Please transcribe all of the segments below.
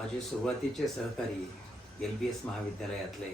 माझे सुरुवातीचे सहकारी एल बी एस महाविद्यालयातले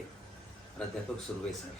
प्राध्यापक सुर्वे सर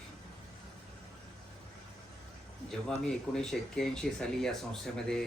जेव्हा मी एकोणीसशे एक्क्याऐंशी साली या संस्थेमध्ये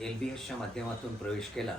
एल बी एसच्या माध्यमातून प्रवेश केला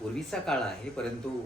पूर्वीचा काळ आहे परंतु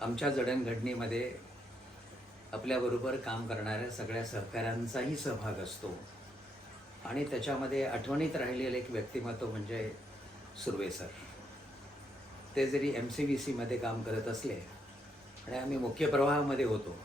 आमच्या जडणघडणीमध्ये आपल्याबरोबर काम करणाऱ्या सगळ्या सहकाऱ्यांचाही सहभाग असतो आणि त्याच्यामध्ये आठवणीत राहिलेलं एक व्यक्तिमत्व म्हणजे सुर्वे सर ते जरी एम सी बी सीमध्ये काम करत असले आणि आम्ही मुख्य प्रवाहामध्ये होतो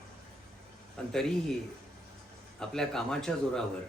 पण तरीही आपल्या कामाच्या जोरावर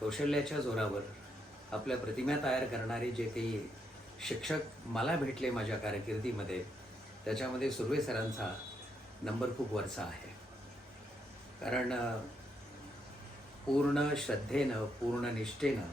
कौशल्याच्या जोरावर आपल्या प्रतिमा तयार करणारे जे काही शिक्षक मला भेटले माझ्या कारकिर्दीमध्ये त्याच्यामध्ये सुर्वे सरांचा नंबर खूप वरचा आहे. कारण पूर्ण श्रद्धेनं पूर्ण निष्ठेनं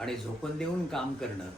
आणि झोकून देऊन काम करणं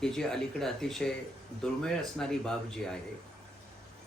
की जी अलीकडं अतिशय दुर्मिळ असणारी बाब जी आहे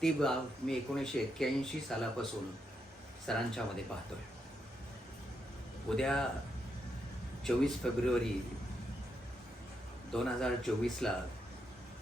ती बाब मी एकोणीसशे एक्क्याऐंशी सालापासून सरांच्यामध्ये पाहतोय. उद्या चोवीस फेब्रुवारी दोन हजार चोवीसला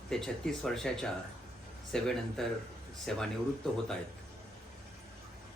ते छत्तीस वर्षाच्या सेवेनंतर सेवानिवृत्त होत आहेत.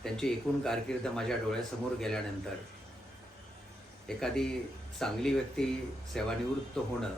त्यांची एकूण कारकीर्द माझ्या डोळ्यासमोर गेल्यानंतर एखादी चांगली व्यक्ती सेवानिवृत्त होणं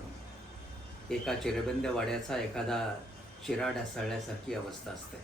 एका चिरबंद वाड्याचा एखादा चिरा ढासळल्यासारखी अवस्था असते.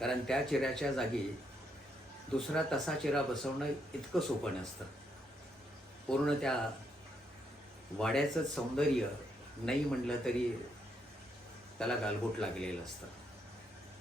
कारण त्या चिऱ्याच्या जागी दुसरा तसा चिरा बसवणं इतकं सोपं नसतं. पूर्ण त्या वाड्याचं सौंदर्य नाही म्हटलं तरी त्याला गालबोट लागलेलं असतं.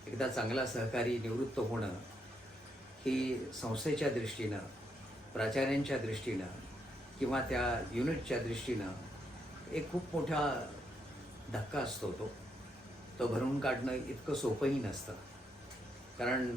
एकदा चांगला सहकारी निवृत्त होणं ही संस्थेच्या दृष्टीनं प्राचार्यांच्या दृष्टीनं किंवा त्या युनिटच्या दृष्टीनं एक खूप मोठा धक्का असतो तो. तो भरून काढणं इतकं सोपंही नसतं. कारण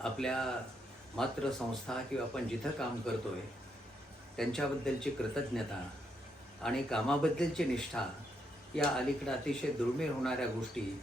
आपल्या मात्र संस्था किंवा आपण जिथं काम करतो आहे त्यांच्याबद्दलची कृतज्ञता आणि कामाबद्दलची निष्ठा या अलीकडं अतिशय दुर्मिळ होणाऱ्या गोष्टी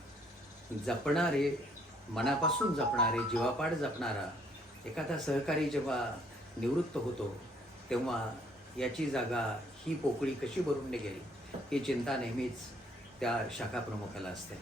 जपणारे मनापासून जपणारे जीवापाड जपणारा एखादा सहकारी जेव्हा निवृत्त होतो तेव्हा याची जागा ही पोकळी कशी भरून निघेल? ही चिंता नेहमीच त्या शाखा प्रमुखाला असते.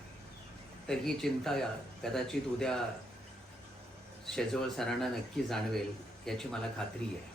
तर ही चिंता कदाचित उद्या शेजवळ सरांना नक्की जाणवेल याची मला खात्री आहे.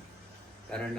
कारण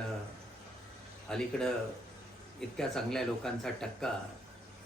अलीकडं इतक्या चांगल्या लोकांचा टक्का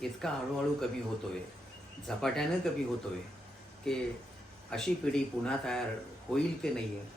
इतका हळूहळू कमी होतोय झपाट्यानं कमी होतोय की अशी पिढी पुन्हा तयार होईल की नाही आहे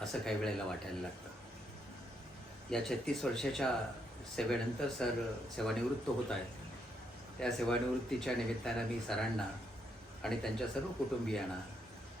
असं काही वेळेला वाटायला लागतं. या छत्तीस वर्षाच्या सेवेनंतर सर सेवानिवृत्त होत आहेत. त्या सेवानिवृत्तीच्या निमित्तानं मी सरांना आणि त्यांच्या सर्व कुटुंबियांना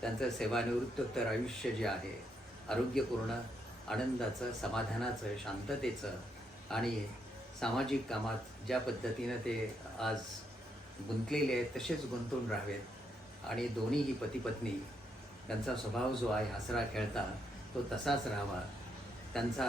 त्यांचं सेवानिवृत्तोत्तर आयुष्य जे आहे आरोग्यपूर्ण आनंदाचं समाधानाचं शांततेचं आणि सामाजिक कामात ज्या पद्धतीनं ते आज गुंतलेले आहेत तसेच गुंतून राहावेत आणि दोन्हीही पती पत्नी त्यांचा स्वभाव जो आहे हसरा खेळता तो तसाच राहावा. त्यांचा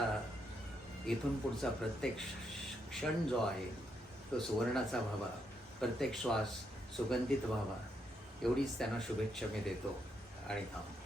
इथून पुढचा प्रत्येक क्षण जो आहे तो सुवर्णाचा व्हावा. प्रत्येक श्वास सुगंधित व्हावा. एवढीच त्यांना शुभेच्छा मी देतो. आणि थांबतो